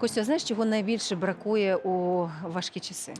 Костя, знаєш, чого найбільше бракує у важкі часи?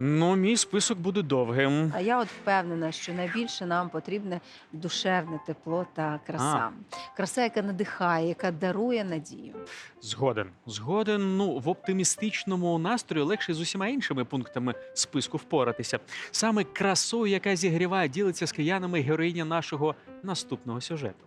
Ну, мій список буде довгим. А я от впевнена, що найбільше нам потрібне душевне тепло та краса. Краса, яка надихає, яка дарує надію. Згоден. Згоден. Ну, в оптимістичному настрої легше з усіма іншими пунктами списку впоратися. Саме красою, яка зігріває, ділиться з киянами героїня нашого наступного сюжету.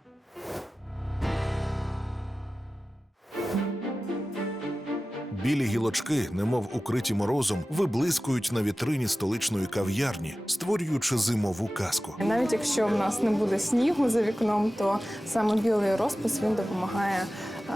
Білі гілочки, немов укриті морозом, виблискують на вітрині столичної кав'ярні, створюючи зимову казку. Навіть якщо в нас не буде снігу за вікном, то саме білий розпис він допомагає е,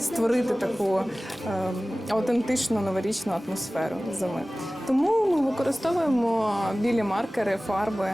створити таку е, аутентичну новорічну атмосферу зими. Тому ми використовуємо білі маркери, фарби,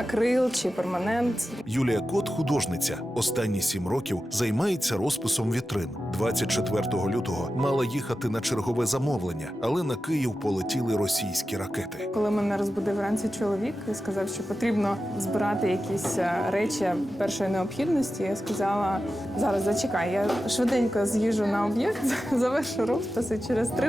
акрил чи перманент. Юлія Кот, художниця, останні сім років займається розписом вітрин. 24 лютого мала їхати на чергове замовлення, але на Київ полетіли російські ракети. Коли мене розбудив вранці чоловік і сказав, що потрібно збирати якісь е, речі першої необхідності, я сказала: зараз зачекай, я швиденько з'їжджу на об'єкт, завершу розпис і через три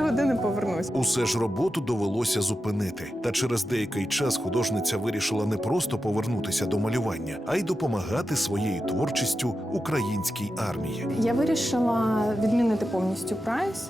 години повернусь. Усе ж роботу довелося зупинити. Та через деякий час художниця вирішила не просто повернутися до малювання, а й допомагати своєю творчістю українській армії. Я вирішила відмінити повністю прайс.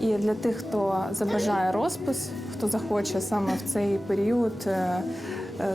І для тих, хто забажає розпис, хто захоче саме в цей період е,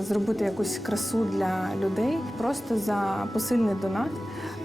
зробити якусь красу для людей, просто за посильний донат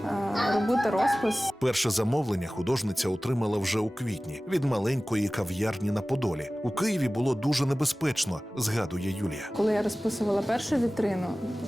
е, робити розпис. Перше замовлення художниця отримала вже у квітні від маленької кав'ярні на Подолі. У Києві було дуже небезпечно, згадує Юлія. Коли я розписувала першу вітрину,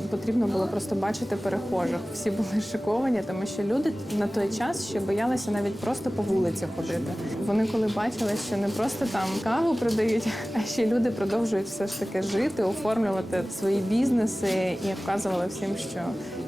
потрібно було просто бачити перехожих. Всі були шоковані, тому що люди на той час ще боялися навіть просто по вулиці ходити. Вони коли бачили, що не просто там каву продають, а ще люди продовжують все ж таки жити, оформлювати свої бізнеси і вказували всім, що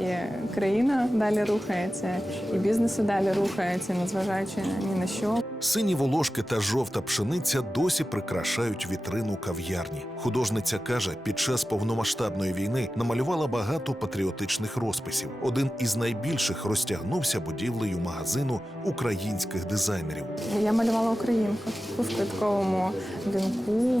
і країна далі рухається, і бізнеси далі рухаються, незважаючи ні на що. Сині волошки та жовта пшениця досі прикрашають вітрину кав'ярні. Художниця каже, під час повномасштабної війни намалювала багато патріотичних розписів. Один із найбільших розтягнувся будівлею магазину українських дизайнерів. Я малювала українку в квітковому вінку,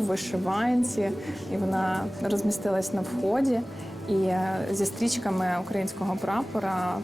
вишиванці, і вона розмістилась на вході. І е, зі стрічками українського прапора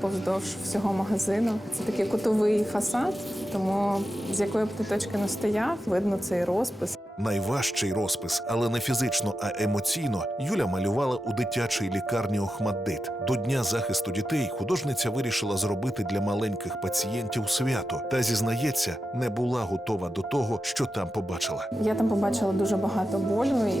повздовж всього магазину. Це такий кутовий фасад, тому з якої б ти точки не стояв, видно цей розпис. Найважчий розпис, але не фізично, а емоційно, Юля малювала у дитячій лікарні Охмаддит. До дня захисту дітей художниця вирішила зробити для маленьких пацієнтів свято та зізнається, не була готова до того, що там побачила. Я там побачила дуже багато болю і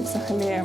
взагалі.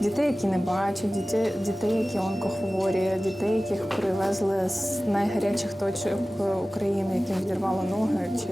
Дітей, які не бачать, дітей, дітей, які онкохворі, дітей, яких привезли з найгарячих точок України, яким відірвало ноги чи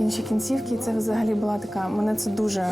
інші кінцівки. І це взагалі була така. Мене це дуже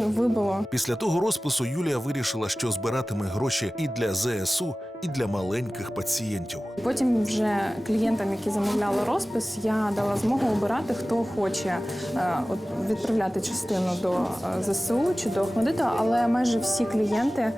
вибило. Після того розпису Юлія вирішила, що збиратиме гроші і для ЗСУ, і для маленьких пацієнтів. Потім вже клієнтам, які замовляли розпис, я дала змогу обирати, хто хоче е, от, відправляти частину до е, ЗСУ чи до Охмадиту, але майже всі клієнти е,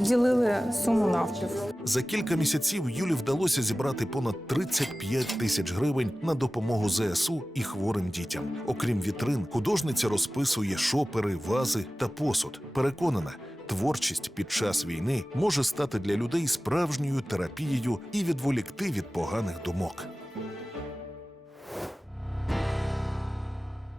ділили суму навпів. За кілька місяців Юлі вдалося зібрати понад 35 тисяч гривень на допомогу ЗСУ і хворим дітям. Окрім вітрин, художниця розписує шопери, вази та посуд. Переконана, творчість під час війни може стати для людей справжньою терапією і відволікти від поганих думок.